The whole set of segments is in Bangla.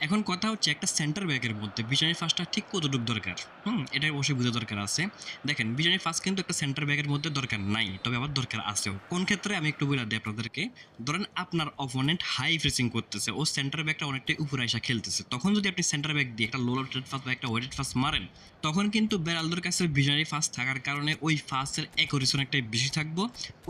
এখন কথা হচ্ছে একটা সেন্টার ব্যাকের মধ্যে। বিজনেস ফার্স্টটা ঠিক কতটুকু দরকার? হুম এটা অবশ্যই বোঝা দরকার আছে। দেখেন বিজনেস ফার্স্ট কিন্তু একটা সেন্টার ব্যাকের মধ্যে দরকার নাই, তবে আবার দরকার আছেও। কোন ক্ষেত্রে? আমি একটু বলে দিই আপনাদেরকে। ধরেন আপনার অপোনেন্ট হাই ফ্রেসিং করতেছে, ও সেন্টার ব্যাকটা অনেকটাই উপরে এসে খেলতেছে। তখন যদি আপনি সেন্টার ব্যাক দিয়ে একটা লোলার ট্রেড ফাস্ট বা একটা ওয়েটেড ফাস্ট মারেন, তখন কিন্তু বেরালদের কাছে বিজনারি ফাস্ট থাকার কারণে ওই ফাস্টের অ্যাকুরেশন অনেকটাই বেশি থাকব।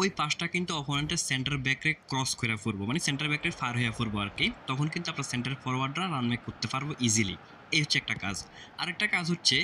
ওই পাসটা কিন্তু অপোনেন্টের সেন্টার ব্যাকরে ক্রস করে ফুরবো মানে সেন্টার ব্যাকরে ফার হয়ে ফুরবো আর কি তখন কিন্তু আপনার সেন্টার ফরওয়ার্ডরা রান মেক করতে পারব ইজিলি এই হচ্ছে একটা কাজ। আরেকটা কাজ হচ্ছে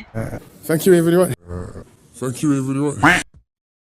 thank you everyone thank you everyone.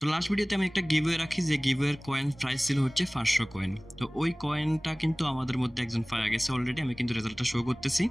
তো লাস্ট ভিডিওতে আমি একটা গিভওয়ে রাখি, যে গিভওয়ের কয়েন প্রাইস ছিল হচ্ছে পাঁচশো কয়েন তো ওই কয়েনটা কিন্তু আমাদের মধ্যে একজন পাওয়া গেছে অলরেডি আমি কিন্তু রেজাল্টটা শো করতেছি।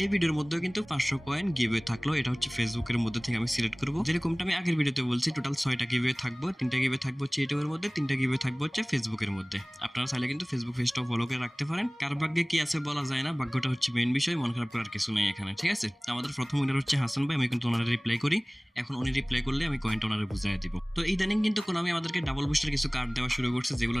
এই ভিডিওর মধ্যেও কিন্তু পাঁচশো কয়েন গিভওয়ে থাকল, এটা হচ্ছে ফেসবুকের মধ্যে থেকে আমি সিলেক্ট করব। যেরকমটা আমি আগের ভিডিওতে বলছি টোটাল ছয়টা গিভওয়ে থাকব, তিনটা গিভওয়ে থাকব হচ্ছে ইউটিউবের মধ্যে, তিনটা গিভওয়ে থাকব হচ্ছে ফেসবুকের মধ্যে। আপনারা চাইলে কিন্তু ফেসবুক পেজটাও ফলো করে রাখতে পারেন। কার ভাগ্যে কি আছে বলা যায় না, ভাগ্যটা হচ্ছে মেন বিষয়, মন খারাপ করার কিছু নেই এখানে, ঠিক আছে? আমাদের প্রথম উইনার হচ্ছে হাসান ভাই, আমি কিন্তু ওনারা রিপ্লাই করি। এখন উনি রিপ্লাই করলে আমি কয়েনটা ওনারা বুঝাই দিব। তো কিন্তু কোনো, আমি আমাদেরকে ডাবল বুস্টার কিছু কার্ড দেওয়া শুরু করছে, যেগুলো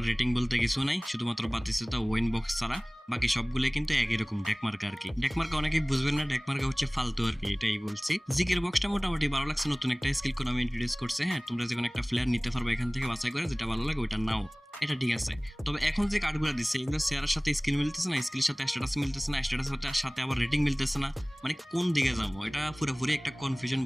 রেটিং বলতে কিছু নাই, শুধুমাত্র পাতিছে তো ওয়েন বক্স ছাড়া। বাকি সবগুলো কিন্তু একই রকম ডেকমার্ক আর কি। ডেকমার্ক অনেকেই বুঝবেন না ডেকমার্ক হচ্ছে ফালতু আর কি, এটাই বলছি। জিকের বক্সটা মোটামুটি ভালো লাগছে, নতুন একটা স্কিল কোনো আমি ইন্ট্রোডিউস করছে হ্যাঁ তোমরা যে একটা প্লেয়ার নিতে পারবে এখান থেকে বাছাই করে, যেটা ভালো লাগে ওইটা নাও, এটা ঠিক আছে। তবে এখন যে কার্ডগুলো দিচ্ছে, এগুলো শেয়ারের সাথে স্কিল মিলতেছে না স্কিলের সাথে স্ট্যাটাস মিলতেছে না স্ট্যাটাস সাথে আবার রেটিং মিলতেছে না মানে কোন দিকে যাব? এটা পুরোপুরি একটা কনফিউশন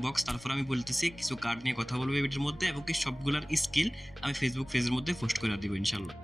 বক্স তারপর আমি বলতেছি, কিছু কার্ড নিয়ে কথা বলব এটার মধ্যে, এবং কি সবগুলোর স্কিল আমি ফেসবুক পেজের মধ্যে পোস্ট করে দিব ইনশাল্লাহ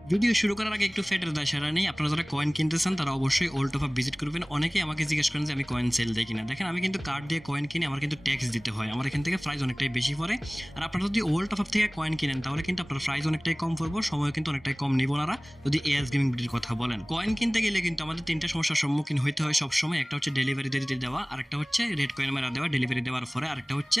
ভিডিও শুরু করার আগে একটু ফেটের দায় সারা নেই। আপনারা যারা কয়েন কিনতে চান, তারা অবশ্যই ওল্ড অফ ভিজিট করবেন। অনেকেই আমাকে জিজ্ঞেস করেন যে, আমি কয়েন সেল দেই কিনা? দেখেন, আমি কিন্তু কার্ড দিয়ে কয়েন কিনে, আমার কিন্তু ট্যাক্স দিতে হয়। আমার এখান থেকে প্রাইস অনেকটাই বেশি পড়ে। আর আপনারা যদি ওল্ড অফ থেকে কয়েন কিনেন, তাহলে কিন্তু আপনার প্রাইস অনেকটাই কম পড়ব সময় কিন্তু অনেকটাই কম নিব ওনারা। যদি এএস গেমিং বিডির কথা বলেন। কয়েন কিনতে গেলে কিন্তু আমাদের তিনটা সমস্যার সম্মুখীন হইতে হয় সবসময়। একটা হচ্ছে ডেলিভারি দিতে দেওয়া আরেকটা হচ্ছে রেড কয়েন মারা দেওয়া ডেলিভারি দেওয়ার পরে আরেকটা হচ্ছে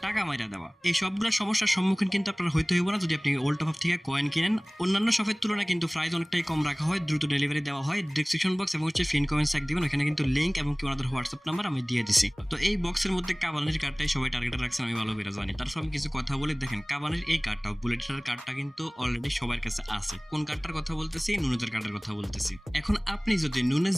টাকা মারা দেওয়া। এই সবগুলো সমস্যার সম্মুখীন কিন্তু আপনার হইতে হইব না। যদি আপনি ওল্ড অফ থেকে কয়েন কিনেন, অন্যান্য শপের তুলনায় কিন্তু প্রাইস অনেকটাই কম রাখা হয়, দ্রুত ডেলিভারি দেওয়া হয়। ডিসক্রিপশন বক্স এবং হচ্ছে ফিন কমেন্টস এক দিবেন, ওখানে কিন্তু লিঙ্ক এবং কি ওনাদের হোয়াটসঅ্যাপ নাম্বার আমি দিয়ে দিছি। তো এই বক্সের মধ্যে কাবানের কার্ডটাই সবাই টার্গেটে রাখছেন আমি ভালো করে জানি। তারপর আমি কিছু কথা বলে, দেখেন কাবানের এই কার্ডটা বুলেটের কার্ডটা কিন্তু অলরেডি সবার কাছে আছে। কোন কার্ডটার কথা বলতেছি? নুনেজের কার্ডের কথা বলতেছি। এখন আপনি যদি নুনেজ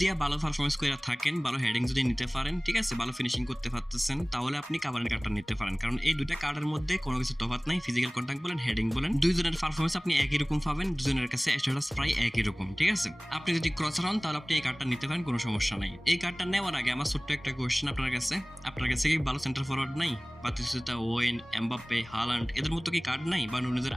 দিয়ে ভালো পারফরমেন্স করে থাকেন, ভালো হেডিং যদি নিতে পারেন, ঠিক আছে, ভালো ফিনিশিং করতে পারতেছেন, তাহলে আপনি কাবানের কার্ডটা নিতে পারেন। কারণ এই দুটা কার্ডের মধ্যে কোনো কিছু তফাৎ নাই। ফিজিক্যাল কন্ট্যাক্ট বলেন হেডিং বলেন, দুইজনের পারফরমেন্স আপনি একই রকম পাবেন দুজনের কাছে স্ট্যাটাস প্রায় একই রকম, ঠিক আছে? আপনি যদি ক্রসার হন তাহলে আপনি এই কার্ডটা নিতে পারেন, কোনো সমস্যা নাই। এই কার্ডটা নেওয়ার আগে আমার ছোট্ট একটা কোয়েশ্চেন আপনার কাছে। আপনার কাছে কি ভালো সেন্টার ফরওয়ার্ড নাই? বাতিসুতা ওয়েন, এমবাপ্পে, হালান্ড, এদের মতো কি কার্ড নাই? বা নুনেজের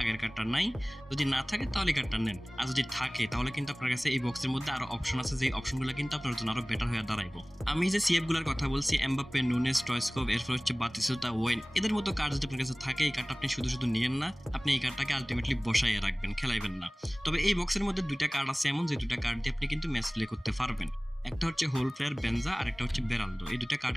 আগের কার্ডটা নাই? যদি না থাকে তাহলে কার্ডটা নেন। আর যদি থাকে, তাহলে কিন্তু আপনার কাছে এই বক্সের মধ্যে আরও অপশন আছে যে অপশনগুলো কিন্তু আপনার জন্য আরও বেটার হয়ে দাঁড়াইবো। আমি যে সিএফগুলোর কথা বলছি, এমবাপ্পে, নুনেস, টয়স্কোপ, এরপর হচ্ছে বাতিসুতা ওয়েন, এদের মতো কার্ড যদি আপনার কাছে থাকে, এই কার্ডটা আপনি শুধু শুধু নিয়েন না, আপনি এই কার্ডটাকে আলটিমেটলি বসাইয়ে রাখবেন, খেলাইবেন না। তবে এই বক্সের মধ্যে দুইটা কার্ড আছে এমন, যে দুইটা কার্ড দিয়ে আপনি কিন্তু ম্যাচ প্লে করতে পারবেন। একটা হচ্ছে হোল প্লেয়ার বেনজা আর একটা হচ্ছে বেরালদো এই দুটা কার্ড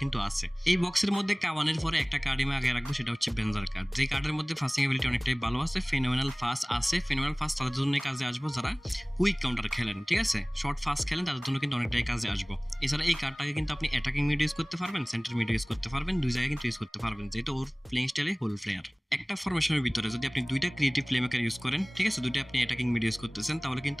কিন্তু আছে। এই বক্সের মধ্যে কাওয়ানের পরে একটা কার্ড আমি আগে রাখব, সেটা হচ্ছে বেনজার কার্ড যে কার্ডের মধ্যে ফাস্টিং এবিলিটি অনেকটাই ভালো আছে ফেনোমেনাল ফাস্ট আছে। ফেনোমেনাল ফাস্ট তাদের জন্য কাজে আসব যারা কুইক কাউন্টার খেলেন, ঠিক আছে? শর্ট ফাস্ট খেলেন, তাদের জন্য কিন্তু অনেকটাই কাজে আসব। এছাড়া এই কার্ডটাকে কিন্তু আপনি অ্যাটাকিং মিড ইউজ করতে পারবেন সেন্টার মিড ইউজ করতে পারবেন, দুই জায়গায় কিন্তু ইউজ করতে পারবেন, যেহেতু ওর প্লেইং স্টাইলে হোল প্লেয়ার একটা ফরমেশনের ভিতরে যদি আপনি দুইটা ক্রিয়েটিভ প্লেমেকার ইউজ করেন, ঠিক আছে? দুইটা আপনি অ্যাটাকিং মিড ইউজ করতেছেন, তাহলে কিন্তু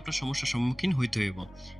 আপনার সমস্যার সম্মুখীন হইতে হইব।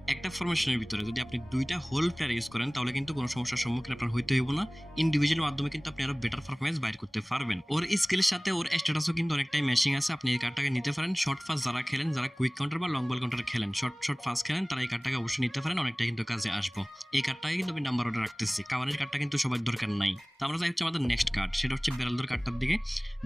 একটা ফরমেশনের ভিতরে যদি আপনি দুইটা হোল প্লেয়ার ইউজ করেন, তাহলে কিন্তু কোনো সমস্যার সম্মুখীন আপনার হইতে হইব না। ইন্ডিভিজুয়াল মাধ্যমে কিন্তু আপনি আরও বেটার পারফরমেন্স বাইর করতে পারবেন। ওর স্কিলের সাথে ওর স্ট্যাটাসও কিন্তু অনেকটাই ম্যাচিং আছে। আপনি এই কার্ডটাকে নিতে পারেন। শর্ট ফাস্ট যারা খেলেন, যারা কুইক কাউন্টার বা লং বল কাউন্টার খেলেন শর্ট শর্ট ফাস্ট খেলেন, তারা এই কার্ডটাকে অবশ্যই নিতে পারেন। অনেকটা কিন্তু কাজে আসব। এই কার্ডটাকে কিন্তু আমি নাম্বার অর্ডার রাখতেছি। কাওয়ানের কার্ডটা কিন্তু সবার দরকার নাই। তো আমরা যাই হচ্ছে আমাদের নেক্সট কার্ড সেটা হচ্ছে বেরালদর কার্ডটার দিকে।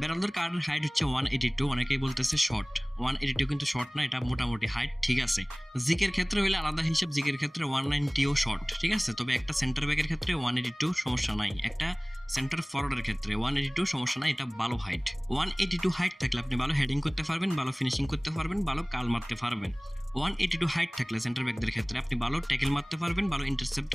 বেরালদর কার্ডের হাইট হচ্ছে ওয়ান এইটি টু অনেকেই বলতেছে শর্ট ওয়ান এইটি টু কিন্তু শর্ট না, এটা মোটামুটি হাইট ঠিক আছে। জিকের ক্ষেত্রে হইলে আলাদা হিসাব জিকের ক্ষেত্রে ওয়ান নাইনটিও শর্ট ঠিক আছে? তবে একটা সেন্টার ব্যাকের ক্ষেত্রে ওয়ান এইটি টু সমস্যা নাই। একটা সেন্টার ফরওয়ার্ডের ক্ষেত্রে ওয়ান এইটি টু সমস্যা নাই, এটা ভালো height one eighty two height থাকলে আপনি ভালো হেডিং করতে পারবেন, ভালো ফিনিশিং করতে পারবেন, ভালো কাল মারতে পারবেন। ওয়ান এইটি টু হাইট থাকলে সেন্টার ব্যাকদের ক্ষেত্রে আপনি ভালো ট্যাকেল মারতে পারবেন, ভালো ইন্টারসেপ্ট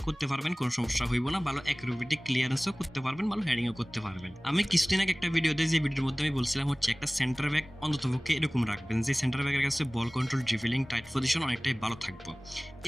করতে পারবেন, কোনো সমস্যা হইব না, ভালো অ্যাক্রোবেটিক ক্লিয়ারেন্সও করতে পারবেন, ভালো হেডিংও করতে পারবেন। আমি কিছুদিন আগে একটা ভিডিও দিই, যে ভিডিওর মধ্যে আমি বলছিলাম হচ্ছে একটা সেন্টার ব্যাক অন্ততপক্ষে এরকম রাখবেন, যে সেন্টার ব্যাকের কাছে ball control dribbling tight position অনেকটাই ভালো থাকব।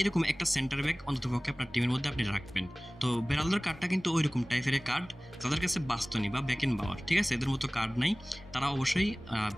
এরকম একটা সেন্টার ব্যাক অন্ততপক্ষে আপনার টিমের মধ্যে আপনি রাখবেন। তো বেরালদর কার্ডটা কিন্তু ওই রকম টাইপের কার্ড তাদের কাছে বাস্তনি বা ব্যাকেন বাওয়ার ঠিক আছে? এদের মতো কার্ড নাই, তারা অবশ্যই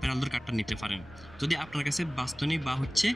বেরালদোর কার্ডটা নিতে পারেন। যদি আপনার কাছে বাস্তনি বা হচ্ছে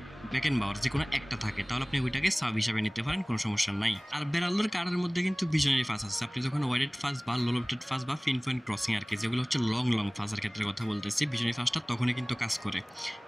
ব্যাকেন বাওয়ার যে কোনো একটা থাকে, তাহলে আপনি ওইটাকে সাব হিসাবে নিতে পারেন, কোনো সমস্যা নাই। আর বেরালদোর কার্ডের মধ্যে কিন্তু ভিশনারি ফাস আছে। আপনি যখন ওয়াইডেড ফাস বা লোলোটেড ফাস বা ফিন পয়েন্ট ক্রসিং আর কি, যেগুলো হচ্ছে লং লং ফাসের ক্ষেত্রে কথা বলতেছি ভিশনারি ফাসটা তখনই কিন্তু কাজ করে।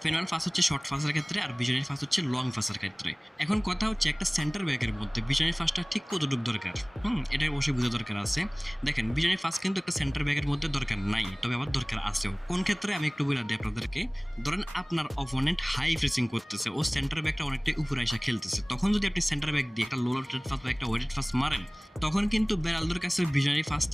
ফেনুয়াল ফাস হচ্ছে শর্ট ফাসের ক্ষেত্রে আর ভিশনারি ফাস হচ্ছে লং ফাসের ক্ষেত্রে। এখন কথা হচ্ছে একটা সেন্টার ব্যাকের মধ্যে ভিশনারি ফাসটা ঠিক কতটুকু দরকার? হুম এটা অবশ্যই বোঝা দরকার আছে। দেখেন ভিশনারি ফাস কিন্তু একটা সেন্টার ব্যাকের মধ্যে দরকার নাই, তবে আবার দরকার আছেও। কোন ক্ষেত্রে আমি একটু বলে দিই আপনাদেরকে, ধরেন আপনার অপোনেন্ট হাই প্রেসিং করতেছে, ও সেন্টার ব্যাকটা অনেকটাই উপরে এসে খেলতেছে। তখন যদি আপনি সেন্টার ব্যাক দিয়ে একটা লোলার ফাস্ট বা একটা ওয়েটেড ফাস্ট মারেন, তখন কিন্তু বেরালদোর কাছে ভিজনারি ফাস্ট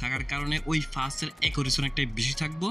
থাকার কারণে ওই ফাস্টের অ্যাকুরেসি অনেকটাই বেশি থাকব।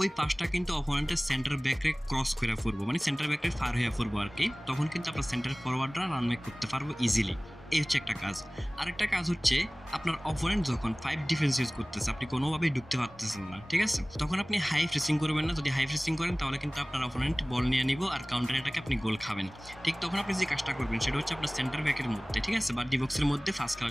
ওই পাসটা কিন্তু অপোনেন্টের সেন্টার ব্যাকরে ক্রস করে ফুরবো মানে সেন্টার ব্যাকরে ফার হয়ে ফুরবো আর কি। তখন কিন্তু আপনার সেন্টার ফরওয়ার্ডরা রান রানমেক করতে পারব ইজিলি এই হচ্ছে একটা কাজ। আরেকটা কাজ হচ্ছে আপনার অপোনেন্ট যখন ফাইভ ডিফেন্স ইউজ করতেছে, আপনি কোনোভাবেই ঢুকতে পারতেছেন না, ঠিক আছে? তখন আপনি হাই ফ্রেসিং করবেন না। যদি হাই ফ্রেসিং করেন, তাহলে কিন্তু আপনার অপোনেন্ট বল নিয়ে নিব আর কাউন্টার এটাকে আপনি গোল খাবেন। ঠিক তখন আপনি যে কাজটা করবেন, সেটা হচ্ছে আপনার সেন্টার ব্যাকের মধ্যে, ঠিক আছে? বা ডিবক্সের মধ্যে ফার্স্ট খেলা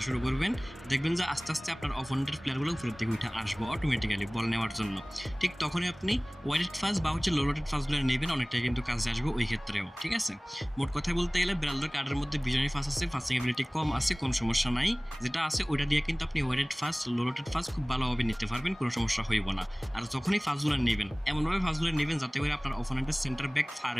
শুরু করবেন। দেখবেন যে আস্তে আস্তে আপনার অপোনেন্টের প্লেয়ারগুলো উপরের দিকে উঠে আসব অটোমেটিক্যালি বল নেওয়ার জন্য। ঠিক তখনই আপনি ওয়াইডেড ফাস্ট বা হচ্ছে লোডেড ফাস্টগুলো নেবেন, অনেকটাই কিন্তু কাজে আসবে ওই ক্ষেত্রেও, ঠিক আছে? মোট কথা বলতে গেলে ব্রালডার কার্ডের মধ্যে বিজয়ী ফাস্ট আছে ফাস্টিং এবিলিটি কম আছে, কোনো সমস্যা নাই। যেটা আছে, ওইটা দিয়ে কিন্তু আপনি ওয়াইডেড ফাস্ট লোডেড ফাস্ট খুব ভালোভাবে নিতে পারবেন, কোনো সমস্যা হইব না। আর যখনই ফাস্টগুলো নেবেন, এমনভাবে ফাস্টগুলো নেবেন যাতে করে আপনার অপোনেন্টের সেন্টার ব্যাক ফার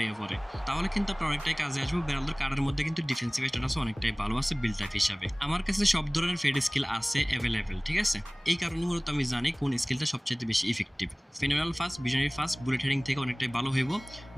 হয়ে পড়ে। তাহলে কিন্তু আপনার অনেকটাই কাজে আসবে ব্রালডার কার্ডের মধ্যে কিন্তু ডিফেন্সিভ স্ট্যাটাস অনেকটাই ভালো আছে বিল্ড টাইপ হিসাবে। আমার কাছে সব ধরনের ফেড স্কিল আছে অ্যাভেলেবেল ঠিক আছে? এই কারণে মূলত আমি জানি কোন স্কিলটা সবচেয়ে বেশি effective phenomenal fast visionary fast bullet heading থেকে অনেকটাই ভালো হইব।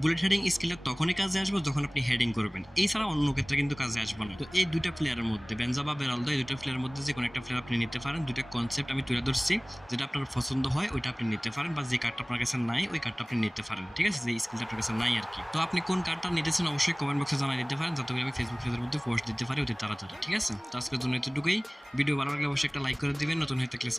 বুলেট হেডিং স্কিলটা তখনই কাজে আসবে যখন আপনি হেডিং করবেন। এই ছাড়া অন্য ক্ষেত্রে কিন্তু কাজে আসবে না। তো এই দুইটা প্লেয়ারের মধ্যে বেনজা বা বেরালদো এই দুটো প্লেয়ারের মধ্যে যে কোনো একটা প্লেয়ার আপনি নিতে পারেন। দুইটা কনসেপ্ট আমি তুলে ধরছি, যেটা আপনার পছন্দ হয়, ওইটা আপনি নিতে পারেন বা যে কার্ডটা আপনার কাছে নাই, ওই কার্ডটা আপনি নিতে পারেন, ঠিক আছে? যে স্কিলটা আপনার কাছে নাই আর কি। তো আপনি কোন কার্ডটা নিতেছেন অবশ্যই কমেন্ট বক্সে জানাই দিতে পারেন, যাতে করে আমি ফেসবুক পেজের মধ্যে পোস্ট দিতে পারি অতি তাড়াতাড়ি, ঠিক আছে? তো আজকের জন্য এতটুকুই। ভিডিও ভালো লাগলে অবশ্যই একটা লাইক করে দিবেন, নতুন হয়ে থাকলে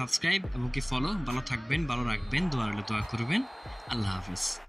সাবস্ক্রাইব এবং কি ফলো ভালো থাকবেন, ভালো রাখবেন, দোয়া দোয়া করবেন। আল্লাহ হাফিজ।